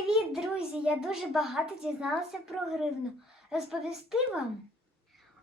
Привіт, друзі! Я дуже багато дізналася про гривну. Розповісти вам?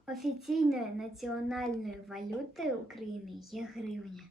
Офіційною національною валютою України є гривня.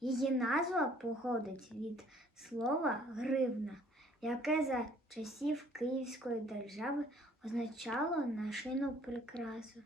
Її назва походить від слова гривна, яке за часів Київської держави означало нашину прикрасу.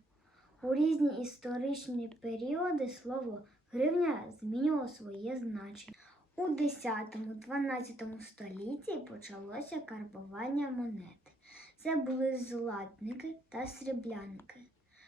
У різні історичні періоди слово гривня змінювало своє значення. У 10-12 столітті почалося карбування монет. Це були златники та срібляники,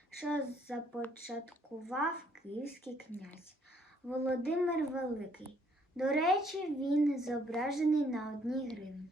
що започаткував київський князь Володимир Великий. До речі, він зображений на одній гривні.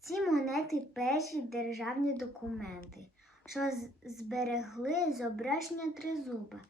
Ці монети перші державні документи, що зберегли зображення тризуба,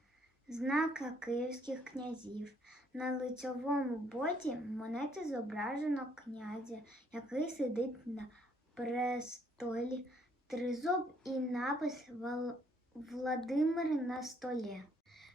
знака київських князів. На лицьовому боці монети зображено князя, який сидить на престолі, тризуб і напис «Вал- Владимир на столі.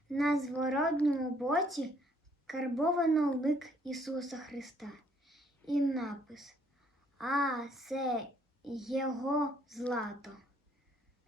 На зворотньому боці карбовано лик Ісуса Христа і напис А це його злато.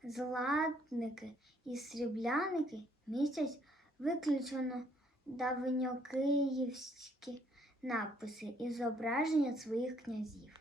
Златники і срібляники містять виключено давньокиївські написи і зображення своїх князів.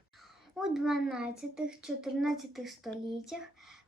У 12-14 століттях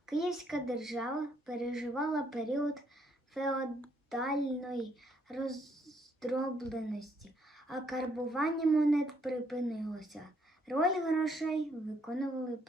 Київська держава переживала період феодальної роздробленості, а карбування монет припинилося. Роль грошей виконували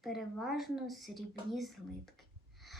переважно срібні злитки,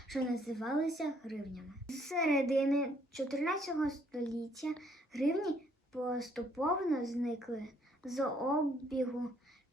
що називалися гривнями. З середини 14 століття гривні поступово зникли з обігу,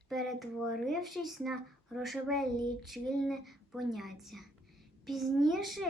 перетворившись на грошове лічильне поняття. Пізніше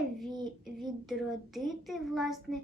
відродити власне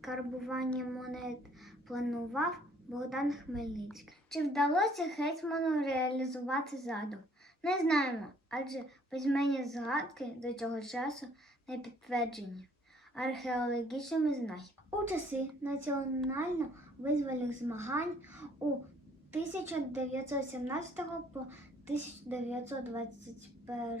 карбування монет планував Богдан Хмельницький. Чи вдалося гетьману реалізувати задум? Не знаємо, адже письменні згадки до цього часу не підтверджені археологічними знахідками. У часи національно-визвольних змагань у 1917 по 1921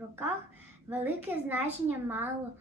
роках велике значення мало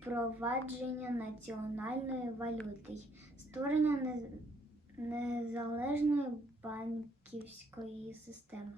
впровадження національної валюти створення незалежної банківської системи.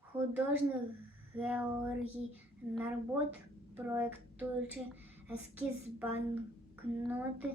Художник Георгій Нарбот, проєктуючи ескіз банкноти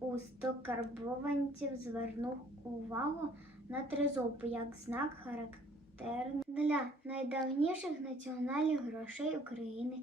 у 100 карбованців, звернув увагу на тризуб як знак характерний для найдавніших національних грошей України,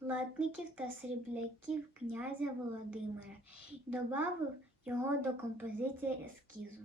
латників та срібляків князя Володимира і додав його до композиції ескізу.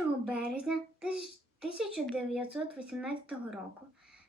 1 березня 1918 року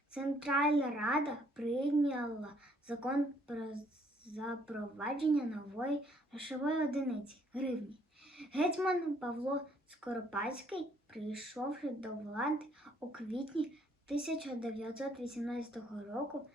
Центральна Рада прийняла закон про запровадження нової грошової одиниці гривні. Гетьман Павло Скоропадський, прийшовши до влади у квітні 1918 року,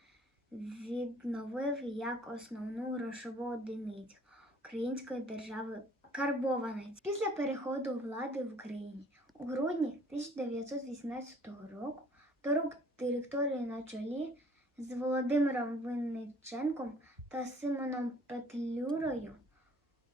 відновив як основну грошову одиницю української держави карбованець. Після переходу влади в Україні у грудні 1918 року до рук директорії на чолі з Володимиром Винниченком та Симоном Петлюрою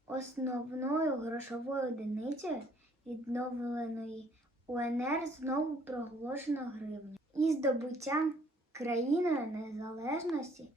основною грошовою одиницею відновленої УНР знову проголошено гривню. І здобуттям країною незалежності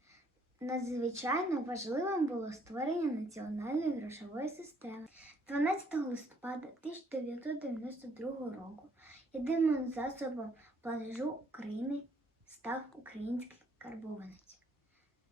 надзвичайно важливим було створення національної грошової системи. 12 листопада 1992 року єдиним засобом платежу України став український карбованець.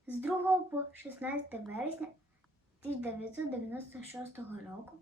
З 2 по 16 вересня 1996 року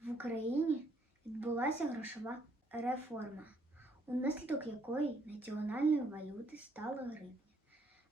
в Україні відбулася грошова реформа, унаслідок якої національною валюти стала гривня.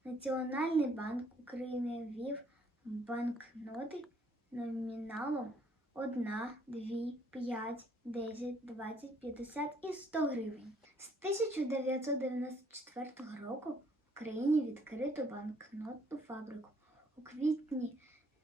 Національний банк України ввів банкноти номіналом 1, 2, 5, 10, 20, 50 і 100 гривень. З 1994 року в Україні відкрито банкнотну фабрику. У квітні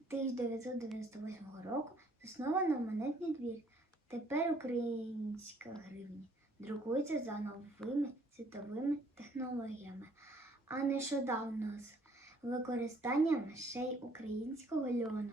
1998 року засновано монетний двір. Тепер українська гривня друкується за новими світовими технологіями, а нещодавно з використанням ще й українського льону.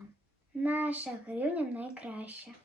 Наша гривня найкраща.